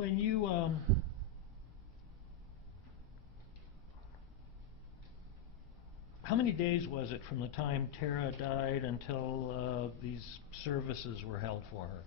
When you, um, how many days was it from the time Tara died until uh, these services were held for her?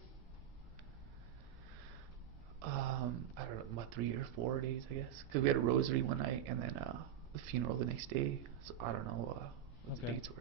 Um, I don't know, about three or four days, I guess. Because we had a rosary one night and then uh, the funeral the next day. So I don't know uh, what the dates were.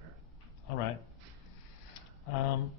All right. Um,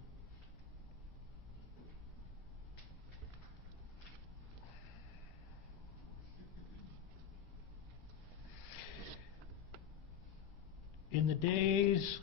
In the days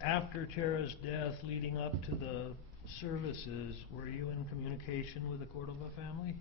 after Tara's death leading up to the services, were you in communication with the Cordova family?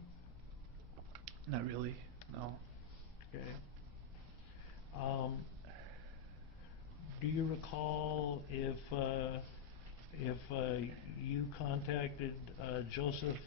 Not really, no. Okay. Um, do you recall if, uh, if, uh, you contacted, uh, Joseph,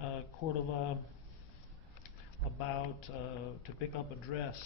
uh, Cordova about, uh, to pick up a dress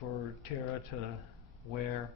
for Tara to wear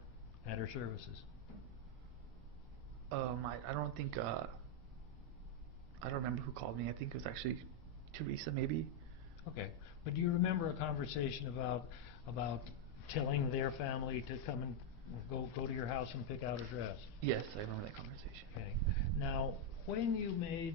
at her services? Um, I, I don't think, uh, I don't remember who called me. I think it was actually Teresa, maybe. Okay, but do you remember a conversation about, about telling their family to come and go, go to your house and pick out a dress? Yes, I remember that conversation. Okay, now, when you made,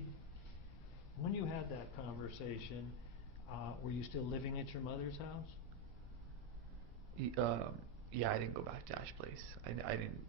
when you had that conversation, uh, were you still living at your mother's house? Y- Um, yeah, I didn't go back to Ash Place. I, I didn't.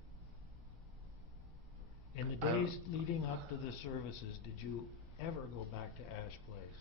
In the I don't- days leading up to the services, did you ever go back to Ash Place?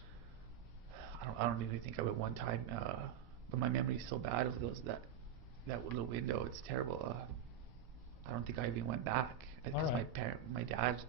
I don't. I don't even think of it one time. Uh, but my memory is so bad of those that that little window. It's terrible. Uh, I don't think I even went back because my Alright. parent, my dad,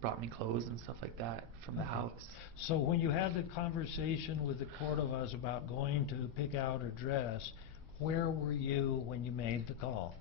brought me clothes and stuff like that from the Okay. house. So when you had the conversation with the Cordovas about going to pick out a dress, where were you when you made the call?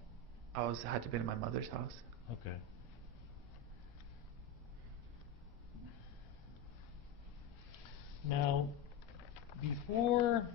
I was had to be in my mother's house. Okay. Now, before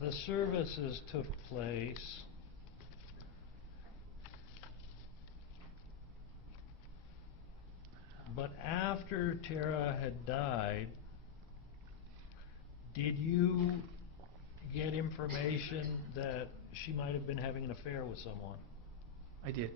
the services took place, but after Tara had died, did you get information that she might have been having an affair with someone? I did.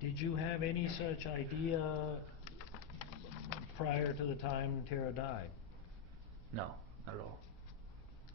Did you have any such idea prior to the time Tara died? No, not at all.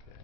Okay.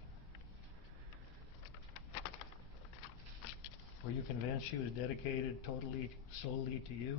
Were you convinced she was dedicated totally, solely to you?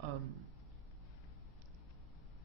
Um.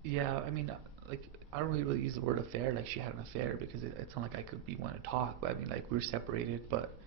Yeah, I mean, like, I don't really, really use the word affair. Like, she had an affair because it, it's not like I could be one to talk. But I mean, like, we are separated, but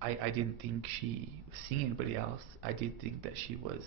I, I didn't think she was seeing anybody else. I did think that she was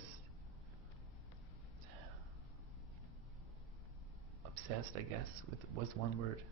obsessed. I guess with was one word.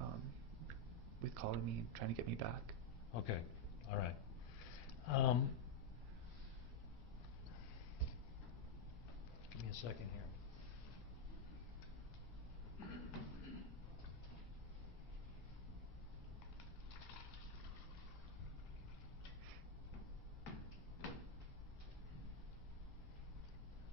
Um, with calling me and trying to get me back. Okay, all right. Um, Give me a second here.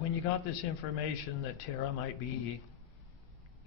When you got this information that Tara might be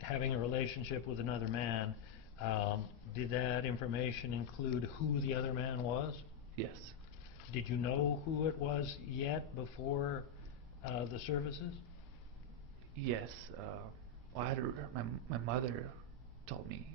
having a relationship with another man, um, did that information include who the other man was? Yes. Did you know who it was yet before uh, the services? Yes. Uh, well, I had a, my my mother told me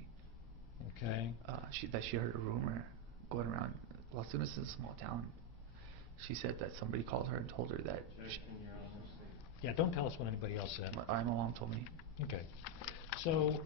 Okay. uh, she that she heard a rumor going around. Los Lunas is a small town. She said that somebody called her and told her that she, Yeah, don't tell us what anybody else said. my, my mom told me. Okay. So,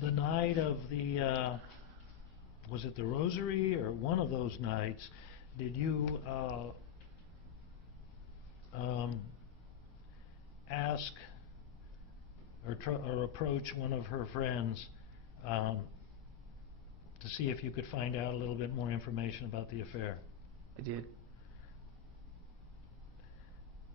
the night of the, uh, was it the rosary or one of those nights, did you uh, um, ask or, tr- or approach one of her friends um, to see if you could find out a little bit more information about the affair? I did.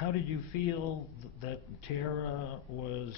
How did you feel th- that Tara was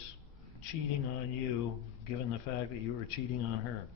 cheating on you, given the fact that you were cheating on her?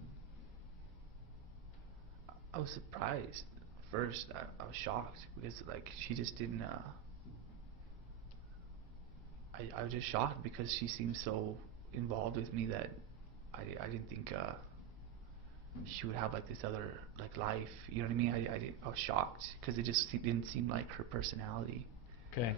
I was surprised. First, I, I was shocked because like she just didn't. Uh, I I was just shocked because she seemed so involved with me that I I didn't think uh, she would have like this other like life. You know what I mean? I I, didn't, I was shocked because it just didn't seem like her personality. Okay.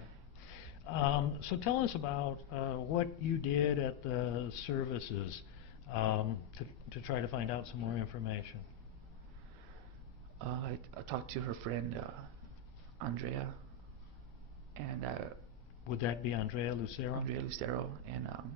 Um, so tell us about uh, what you did at the services um, to, to try to find out some more information. Uh, I, I talked to her friend uh, Andrea, and uh, Would that be Andrea Lucero? Andrea Lucero, and um,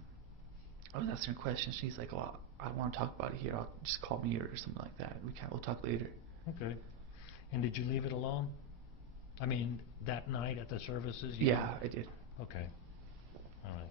I was asking her questions. She's like, "Well, I don't want to talk about it here. I'll just call me or something like that. We can. We'll talk later." Okay. And did you leave it alone? I mean, that night at the services? you- Yeah, I did. Okay. All right.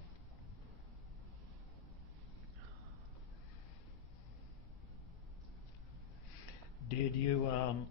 Did you um,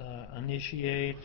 uh, initiate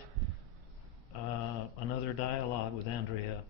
uh, another dialogue with Andrea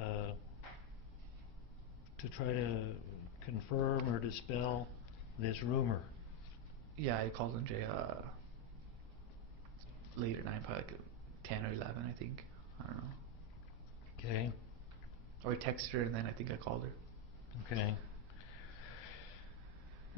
uh, to try to confirm or dispel this rumor? Yeah, I called Andrea uh, later night, probably like ten or eleven, I think. I don't know. Okay, Or I texted her and then I think I called her. okay.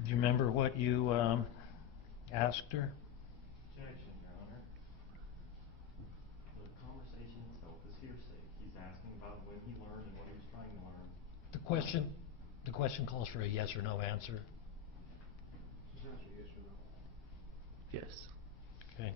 Do you remember what you um, asked her? Objection, Your Honor. The conversation itself is hearsay. He's asking about when he learned and what he was trying to learn. The question, the question calls for a yes or no answer. Just answer yes or no. Yes. Okay.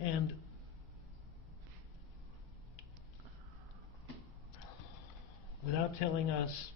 And without telling us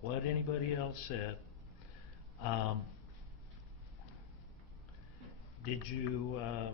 what anybody else said, um, did you, uh,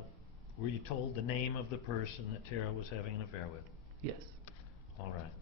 were you told the name of the person that Tara was having an affair with? Yes. All right.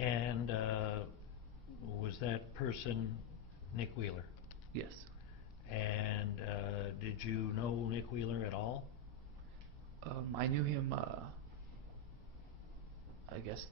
And uh, was that person Nick Wheeler? Yes. And uh, did you know Nick Wheeler at all? Um, I knew him. I guess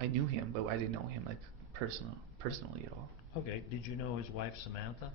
I knew him, but I didn't know him like personal, personally at all. Okay. Did you know his wife Samantha?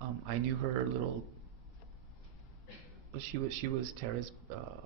Um, I knew her little. well, She was she was Tara's uh,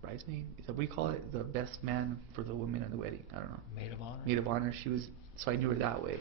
bridesmaid. Is that what we call it? The best man for the woman at the wedding. I don't know. Maid of honor? Maid of honor. She was so I knew her that way,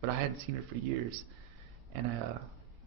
but I hadn't seen her for years, and uh,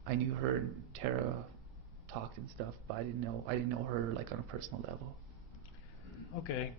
I knew her and Tara talked and stuff, but I didn't know I didn't know her like on a personal level. Okay.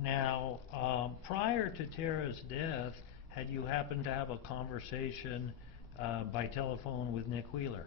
Now, um, prior to Tara's death, had you happened to have a conversation uh, by telephone with Nick Wheeler?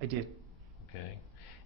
I did. Okay.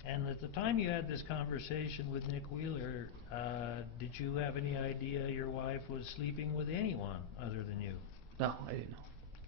And at the time you had this conversation with Nick Wheeler, uh, did you have any idea your wife was sleeping with anyone other than you? No, I didn't know.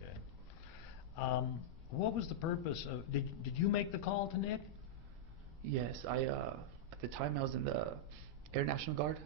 Okay. Um, what was the purpose of, did, did you make the call to Nick? Yes, I uh, the time I was in the Air National Guard.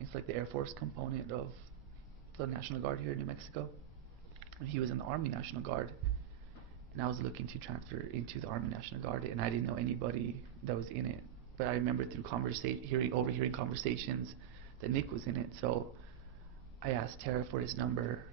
It's like the Air Force component of the National Guard here in New Mexico. And he was in the Army National Guard, and I was looking to transfer into the Army National Guard, and I didn't know anybody that was in it. But I remember through conversation, hearing, overhearing conversations, that Nick was in it. So I asked Tara for his number,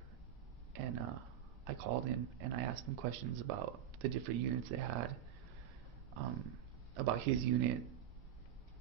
and uh, I called him and I asked him questions about the different units they had, um, about his unit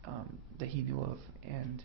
um, that he knew of, and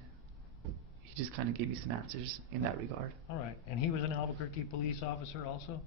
he just kind of gave me some answers in that regard. All right. And he was an Albuquerque police officer also?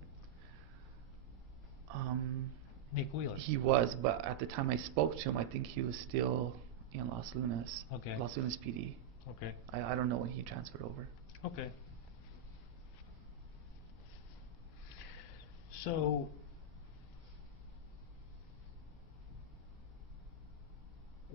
Um, Nick Wheeler? he was, but at the time I spoke to him, I think he was still in Los Lunas, Okay. Los Lunas PD. Okay. I, I don't know when he transferred over. Okay. So,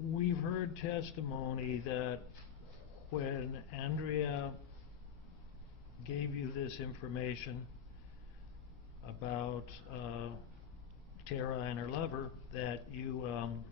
we've heard testimony that when Andrea gave you this information about uh, Tara and her lover, that you um,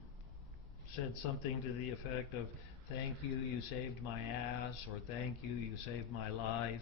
said something to the effect of, "Thank you, you saved my ass," or "Thank you, you saved my life."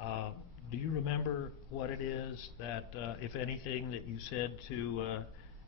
Uh, Do you remember what it is that, uh, if anything, that you said to uh,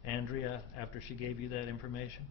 Andrea after she gave you that information?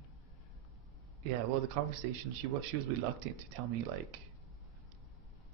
Yeah, well, the conversation she was she was reluctant to tell me like.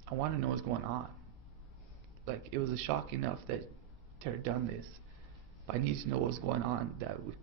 I want to know what's going on. Like it was a shock enough that have done this, but I need to know what's going on. That would.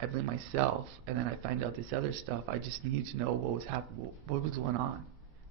I blame myself, and then I find out this other stuff. I just need to know what was happening, what was going on,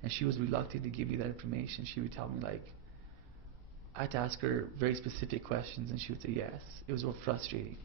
and she was reluctant to give me that information. She would tell me like. I had to ask her very specific questions, and she would say yes. It was real frustrating.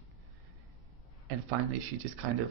And finally, she just kind of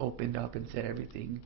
opened up and said everything.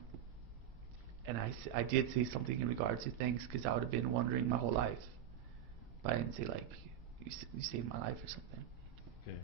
And I, I did say something in regards to thanks because I would have been wondering my whole life. But I didn't say like, you, you saved my life or something. Okay.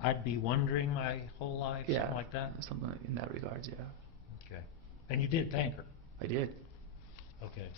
I'd be wondering my whole life, yeah, something like that? Something in that regards, yeah. Okay. And you did thank her? I did. Okay.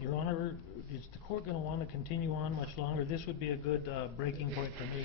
Your Honor, is the court going to want to continue on much longer? This would be a good uh, breaking point for me.